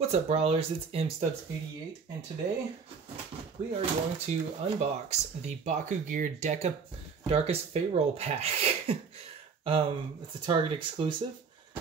What's up, Brawlers? It's MStubbs88, and today we are going to unbox the Baku Gear Deka Darkus Pharol Pack. um, it's a Target exclusive.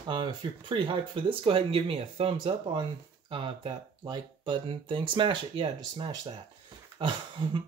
Uh, if you're pretty hyped for this, go ahead and give me a thumbs up on uh, that like button thing. Smash it. Yeah, just smash that. Um,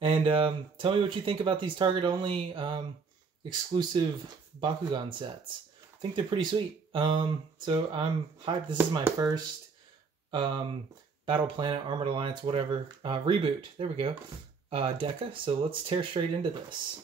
and um, tell me what you think about these Target only um, exclusive Bakugan sets. I think they're pretty sweet. Um, so I'm hyped. This is my first um, Battle Planet, Armored Alliance, whatever, uh, reboot. There we go. Uh, Deka. So let's tear straight into this.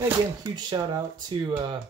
And again, huge shout out to uh,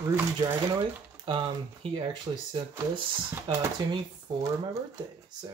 Ruby Dragonoid. Um, he actually sent this uh, to me for my birthday. So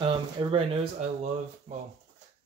um, everybody knows I love, well,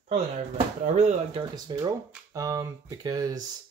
probably not everybody, but I really like Darkus Pharol um, because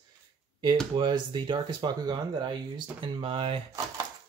it was the Darkus Bakugan that I used in my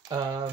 uh,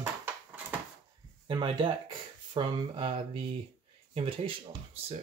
in my deck from uh, the Invitational. So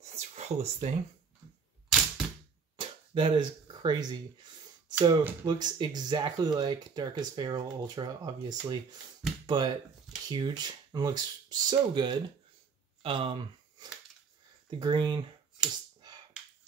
let's roll this thing. That is crazy. So looks exactly like Darkus Pharol Ultra, obviously, but huge and looks so good. Um, the green, just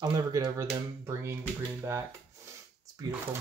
I'll never get over them bringing the green back beautiful.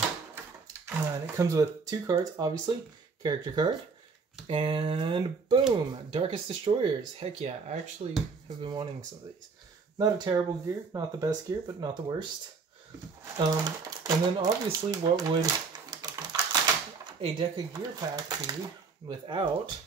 Uh, and it comes with two cards, obviously, character card, and boom, Darkus Destroyers. Heck yeah, I actually have been wanting some of these. Not a terrible gear, not the best gear, but not the worst. Um, and then obviously, what would a Deka gear pack be without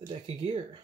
the Deka gear?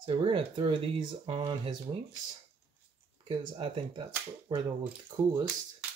So we're gonna throw these on his wings because I think that's where they'll look the coolest.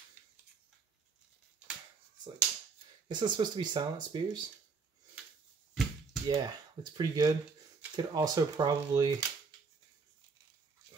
It's like, this is supposed to be Silent Spears. Yeah, looks pretty good. Could also probably,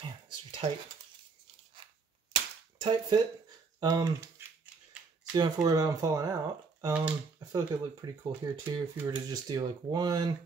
man, these are tight. Tight fit. Um, so you don't have to worry about them falling out. Um, I feel like it'd look pretty cool here too if you were to just do like one.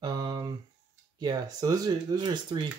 Um, yeah, so those are those are three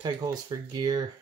tag holes for gear.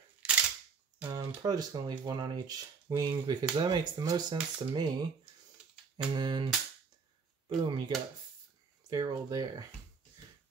I'm um, probably just gonna leave one on each wing because that makes the most sense to me. And then, boom, you got Pharol there.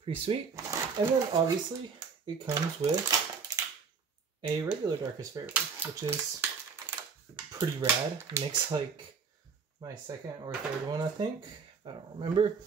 Pretty sweet. And then, obviously, it comes with a regular Darkus Pharol, which is pretty rad. Makes, like, my second or third one, I think. I don't remember.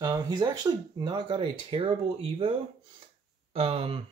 Um, he's actually not got a terrible Evo. Um,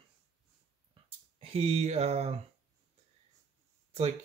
he, uh, it's like,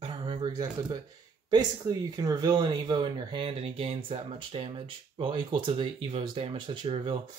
I don't remember exactly, but basically you can reveal an evo in your hand and he gains that much damage. Well equal to the evo's damage that you reveal.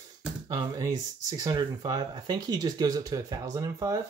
Um, and he's 605 i think he just goes up to 1005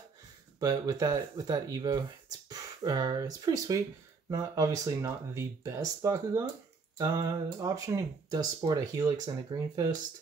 but with that with that evo it's uh, it's pretty sweet. Not obviously not the best bakugan uh, option. He does sport a helix and a green fist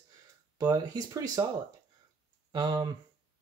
but he's pretty solid. Um,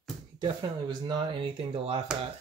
he definitely was not anything to laugh at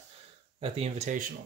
at the invitational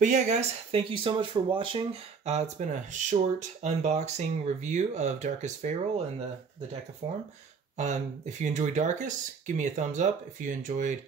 but yeah, guys, thank you so much for watching. Uh, it's been a short unboxing review of Darkus Pharol and the, the Deka form. Um, if you enjoyed Darkus, give me a thumbs up. If you enjoyed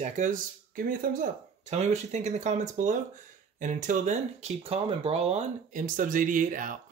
Dekas, give me a thumbs up. Tell me what you think in the comments below. And until then, keep calm and brawl on. MStubbs88 out.